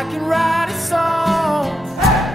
I can write a song. Hey.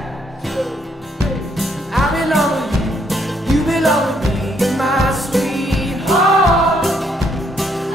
I belong with you, you belong with me in my sweetheart.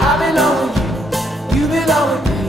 I belong with you, you belong with me.